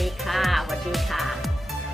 ดีค่ะสวัสดีค่ะ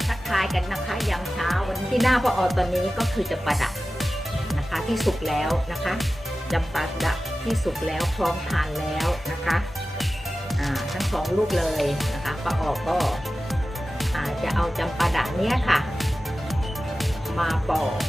ทักทายกันนะคะยามเช้าวันที่หน้าพออตอนนี้ก็คือจะประดับนะคะที่สุกแล้วนะคะจำปาดักที่สุกแล้วพร้อมทานแล้วนะคะทั้งสองลูกเลยนะคะปาออก็อาจะเอาจำปาดักเนี้ยค่ะ มาปอก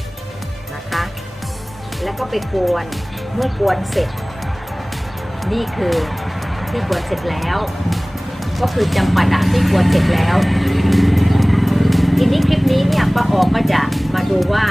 นะคะ แล้วก็ไปกวนเมื่อกวนเสร็จ นี่คือที่กวนเสร็จแล้ว ก็คือจำปาดะที่กวนเสร็จแล้ว ทีนี้คลิปนี้เนี่ยป้าออกก็จะมาดูว่า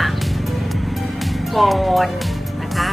ก่อนนะคะ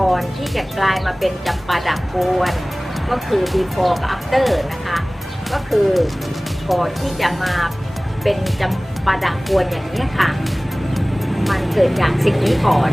ก่อนที่จะกลายมาเป็นจำปาดะกวนก็คือ before กับ after นะคะ ก็คือก่อนที่จะมาเป็นจำปาดะกวนอย่างนี้ค่ะ มันเกิดจากสิ่งนี้ก่อน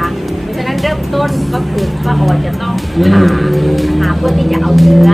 นะคะ เพราะฉะนั้นเริ่มต้นก็คือป้าออนจะต้องผ่าผ่าเพื่อที่จะเอาเนื้อ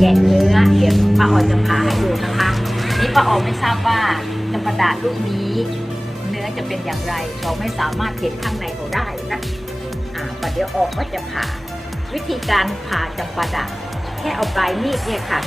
แกะเนื้อเดี๋ยวป้าออนจะผ่าให้ดูนะคะ นี่ป้าออนไม่ทราบว่าจำปาดาลูกนี้ เนื้อจะเป็นอย่างไร เราไม่สามารถเห็นข้างในเขาได้นะอ่าประเดี๋ยวออกก็จะผ่า วิธีการผ่าจำปาดาแค่เอาปลายมีดเนี่ยค่ะ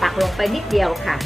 ปักลงไปนิดเดียวค่ะ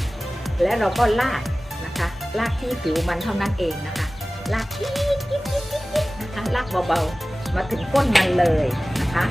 แล้วเราก็ลากนะคะ ลากที่ผิวมันเท่านั้นเองนะคะ ลากกิ๊ดกิ๊ดกิ๊ดกิ๊ก นะคะลากเบาๆมาถึงก้นมันเลยนะคะ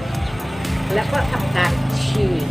แล้วก็ทำการฉีก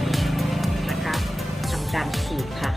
นะคะทำการฉีกค่ะ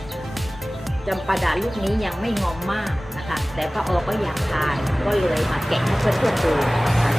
จำปาดาลูกนี้ยังไม่งอมมากนะคะ แต่ป้าออก็อยากทานก็เลยมาแกะให้เพื่อนๆดูนะคะ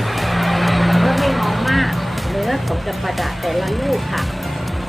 เมื่อไม่งอมมากเนื้อของจำปาดาแต่ละลูกค่ะ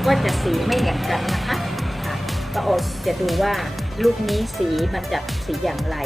ก็จะสีไม่เหมือนกันนะคะค่ะป้าออจะดูว่าลูกนี้สีมันจะสีอย่างไร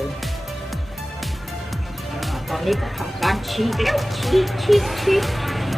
ตอนนี้ก็ทำการฉีกแล้วฉีกฉีกฉีก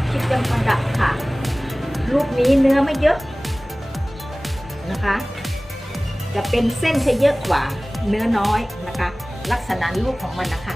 ฉีกจำปาดาค่ะลูกนี้เนื้อไม่เยอะนะคะ จะเป็นเส้นจะเยอะกว่าเนื้อน้อยนะคะ ลักษณะลูกของมันนะคะ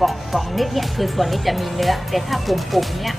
กล่องกล่องนิดเนี่ยคือส่วนนี้จะมีเนื้อ แต่ถ้าปุ่มๆเนี่ย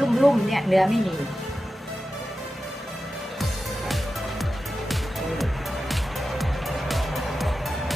ลุ่มๆเนี่ยเนื้อไม่มี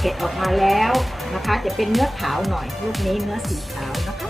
เก็บออกมาแล้ว นะคะ จะเป็นเนื้อขาวหน่อยลูกนี้เนื้อสีขาวนะคะ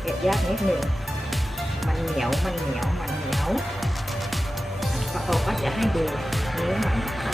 เก็บยากนิดหนึ่งมันเหนียวมันเหนียวมันเหนียวป้าโอก็จะให้ดูเนื้อมันค่ะ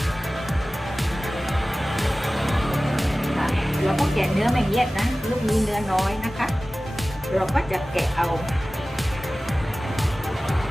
คะเราก็แกะเนื้อไม่เย็ดนะ ลูกนี้เนื้อน้อยนะคะ เราก็จะแกะเอา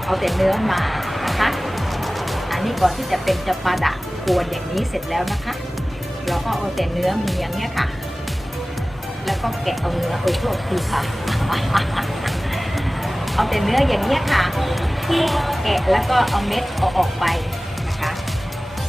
เอาแต่เนื้อมานะคะ อันนี้ก่อนที่จะเป็นจะปาดะกวนอย่างนี้เสร็จแล้วนะคะ เราก็เอาแต่เนื้อมีอย่างเนี้ยค่ะ แล้วก็แกะเอาเนื้อโอ้ยโทษทีค่ะ เอาแต่เนื้ออย่างเนี้ยค่ะ ที่แกะแล้วก็เอาเม็ดเอาออกไปนะคะ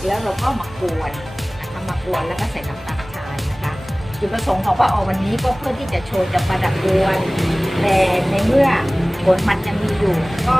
แล้วเราก็มากวนนะคะมากวนแล้วก็ใส่น้ำตาลทรายนะคะจุดประสงค์ของป้าออวันนี้ก็เพื่อที่จะโชว์จะประดับกวนแต่ในเมื่อผลมันยังมีอยู่ ก็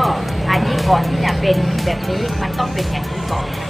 อันนี้ก่อนที่จะเป็นแบบนี้มันต้องเป็นอย่างนี้ก่อนนะ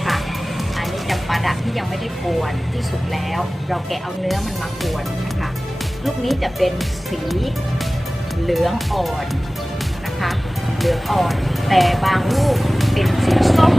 คะ จำปาดะที่ยังไม่ได้กวนที่สุดแล้ว เราแกะเอาเนื้อมันมากวนนะคะลูกนี้จะเป็นสีเหลืองอ่อนนะคะ เหลืองอ่อน แต่บางลูกเป็นสีส้ม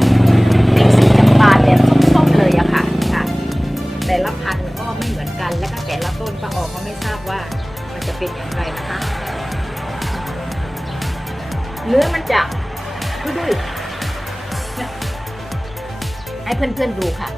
พื่อนๆดูค่ะ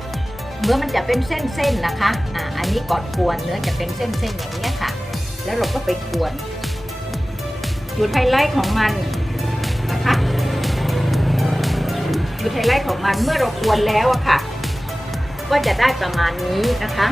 เนื้อมันจะเป็นเส้นๆนะคะอ่าอันนี้ก่อนกวนเนื้อจะเป็นเส้นๆอย่างนี้ยค่ะ แล้วเราก็ไปกวน จุดไฮไลท์ของมันนะคะ จุดไฮไลท์ของมันเมื่อเรากวนแล้วอะค่ะ ก็จะได้ประมาณนี้นะคะ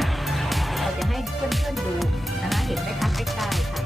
เราจะให้เพื่อนๆดูนะคะ เห็นไหมคะใกล้ๆค่ะ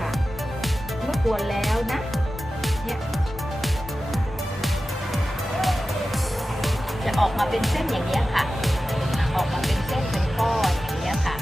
ค่ะ เมื่อกวนแล้วนะ จะออกมาเป็นเส้นอย่างนี้ค่ะ ออกมาเป็นเส้นเป็นก้อนอย่างนี้ค่ะ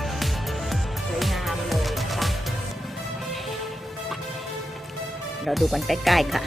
สวยงามเลยนะคะเราดูกันใกล้ๆค่ะ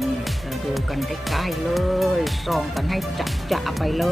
นี่เราดูกันใกล้ๆเลยส่องกันให้จัดจะไปเล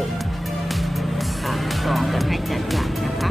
ยค่ะส่องกันให้จัดจะนะคะ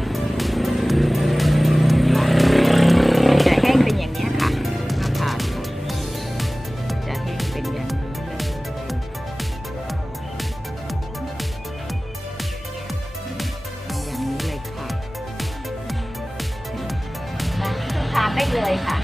เลยค่ะ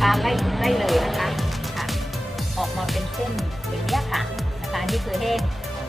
ทานได้ได้เลยนะคะค่ะ ออกมาเป็นเส้นอย่างนี้ค่ะนะคะนี่คือแห้ง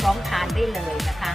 พร้อมทานได้เลยนะคะ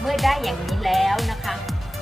เมื่อได้อย่างนี้แล้วนะคะ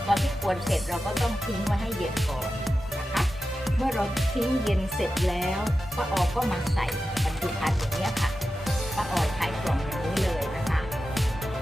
ตอนที่กวนเสร็จเราก็ต้องทิ้งไว้ให้เย็นก่อนนะคะ เมื่อเราทิ้งเย็นเสร็จแล้วป้าออก็มาใส่บรรจุภัณฑ์อย่างนี้ค่ะป้าออใช้กล่องอย่างนี้เลยนะคะ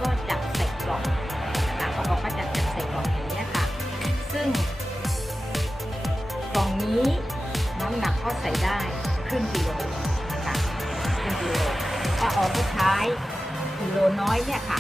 ก็จับใส่กล่องนะคะป้าออก็จะจับใส่กล่องอย่างนี้ค่ะ ซึ่งกล่องนี้ น้ำหนักก็ใส่ได้ครึ่งกิโลนะคะครึ่งกิโลป้าออก็ใช้กิโลน้อยเนี่ยค่ะ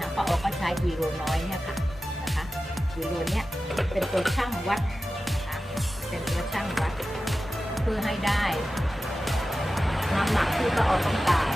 นะป้าออก็ใช้กิโลน้อยเนี่ยค่ะนะคะกิโลเนี่ยเป็นตัวช่างวัดนะคะเป็นตัวช่างวัด เพื่อให้ได้น้ำหนักที่ป้าออต้องการ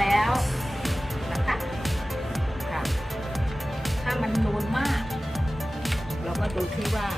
แล้วนะคะค่ะ ถ้ามันนูนมาก เราก็ดูที่ว่า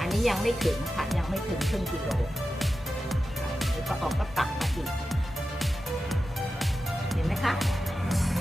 อันนี้ยังไม่ถึงค่ะยังไม่ถึงครึ่งกิโลค่ะเดี๋ยวก็ออกก็ตักมาอีก เห็นไหมคะ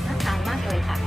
น่าทานมากเลยค่ะ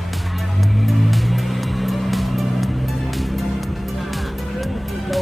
ครึ่งกิโล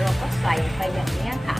เราก็ใส่ไปอย่างนี้ค่ะ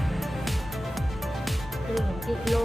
ครึ่งกิโล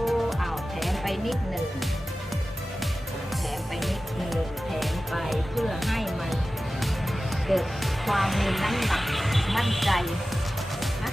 ไปนิดหนึ่งแถมไปนิดหนึ่งแถมไปเพื่อให้มันเกิดความมีน้ำหนักมั่นใจนะ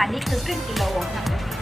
อันนี้คือครึ่งกิโลค่ะอัน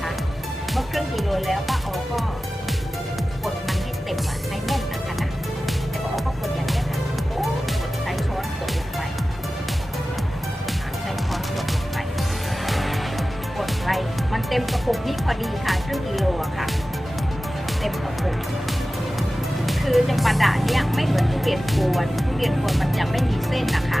คือจำปาดะเนี่ยไม่เหมือนทุเรียนกวนทุเรียนกวนมันจะไม่มีเส้นนะคะ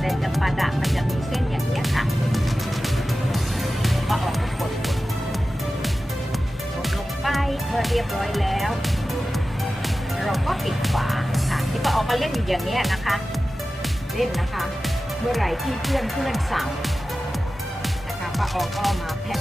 แต่จำปาดะมันจะมีเส้นอย่างนี้ค่ะก็ออกก็กดกดกดลงไปเมื่อเรียบร้อยแล้ว เราก็ปิดฝาค่ะที่ป้าออกมาเล่นอยู่อย่างนี้นะคะ เล่นนะคะ เมื่อไหร่ที่เพื่อนเพื่อนสั่งนะคะป้าออก็มาแพ็ค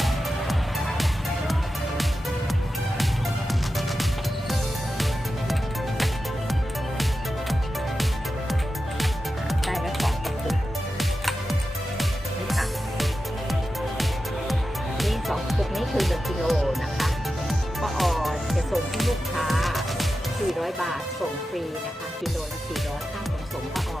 กิโลละ400ค่าขนส่งป้าออ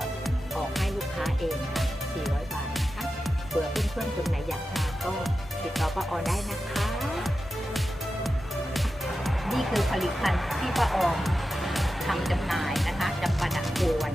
ออกให้ลูกค้าเองค่ะ400 บาทนะคะเผื่อเพื่อนๆคนไหนอยากทานก็ติดต่อป้าออนได้นะคะ นี่คือผลิตภัณฑ์ที่ป้าออทำจำหน่ายนะคะจำปาดะกวน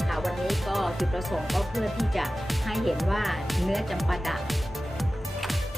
นะคะวันนี้ก็จุดประสงค์ก็เพื่อที่จะให้เห็นว่าเนื้อจำปาดะ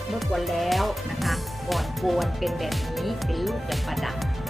เมื่อกวนแล้วนะคะก่อนกวนเป็นแบบนี้เป็นลูกจำปาดะนะคะ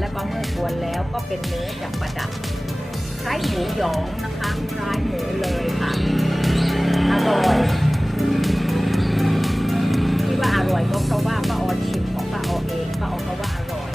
แล้วก็เมื่อกวนแล้วก็เป็นเนื้อจำปาดะคล้ายหมูหยองนะคะคล้ายหมูเลยค่ะ อร่อยที่ว่าอร่อยก็เพราะว่าป้าออชิมของป้าออเองป้าออก็ว่าอร่อย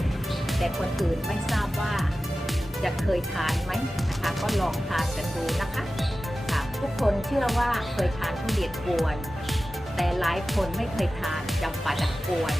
แต่คนอื่นไม่ทราบว่าจะเคยทานไหมนะคะ ก็ลองทานกันดูนะคะค่ะทุกคนเชื่อว่าเคยทานทุเรียนกวน แต่หลายคนไม่เคยทานจำปาดะกวน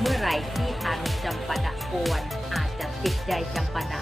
เมื่อไหร่ที่ทานจำปาดะกวน อาจจะติดใจจำปาดา